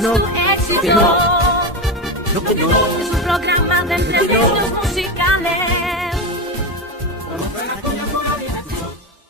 premios tu éxito. Es un programa de entrevistas musicales.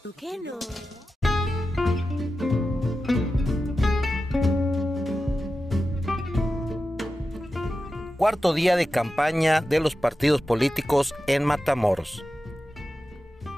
¿Tú qué no? Cuarto día de campaña de los partidos políticos en Matamoros.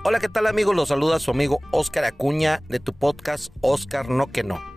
Hola, ¿qué tal amigos? Los saluda su amigo Oscar Acuña de tu podcast Oscar No Que No.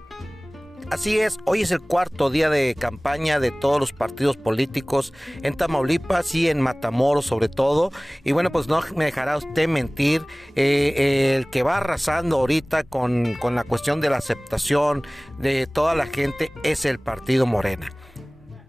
Así es, hoy es el cuarto día de campaña de todos los partidos políticos en Tamaulipas y en Matamoros sobre todo. Y bueno, pues no me dejará usted mentir, eh, el que va arrasando ahorita con, con la cuestión de la aceptación de toda la gente es el partido Morena.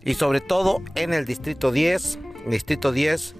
Y sobre todo en el Distrito 10, Distrito 10,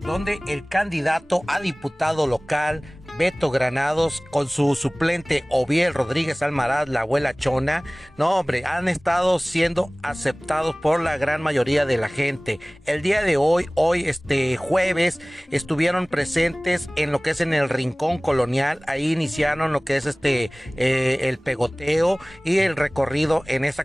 donde el candidato a diputado local Beto Granados con su suplente Oviel Rodríguez Almaraz, la abuela Chona, no hombre, han estado siendo aceptados por la gran mayoría de la gente. El día de hoy, hoy este jueves, estuvieron presentes en lo que es en el Rincón Colonial, ahí iniciaron lo que es este eh, el pegoteo y el recorrido en esa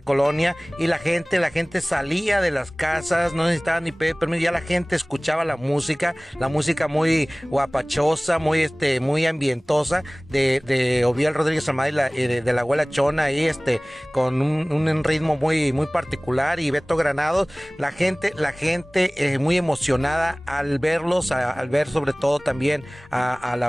colonia. Y la gente, la gente salía de las casas, no necesitaban ni pedir permiso, ya la gente escuchaba la música, la música muy guapachosa, muy este, muy ambientosa de, de Oviel Rodríguez Amada y de, la abuela Chona ahí este con un, ritmo muy muy particular y Beto Granados. La gente la gente eh, muy emocionada al verlos al ver sobre todo también a, la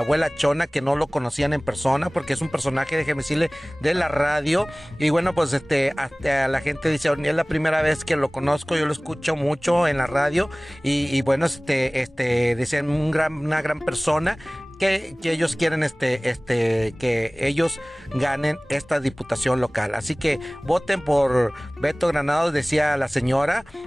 abuela Chona que no lo conocían en persona porque es un personaje déjeme decirle de la radio. Y bueno pues este la gente dice es la primera vez que lo conozco yo lo escucho mucho en la radio y, bueno este este dicen un gran, una gran persona que, ellos quieren este, este, que ellos ganen esta diputación local. Así que voten por Beto Granados, decía la señora,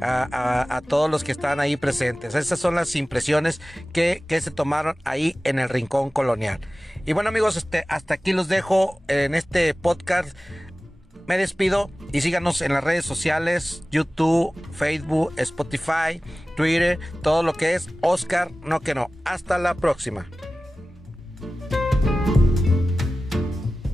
a, todos los que están ahí presentes. Esas son las impresiones que, que, se tomaron ahí en el Rincón Colonial. Y bueno amigos, este, hasta aquí los dejo en este podcast. Me despido y síganos en las redes sociales, YouTube, Facebook, Spotify, Twitter, todo lo que es Oscar, no que no. Hasta la próxima.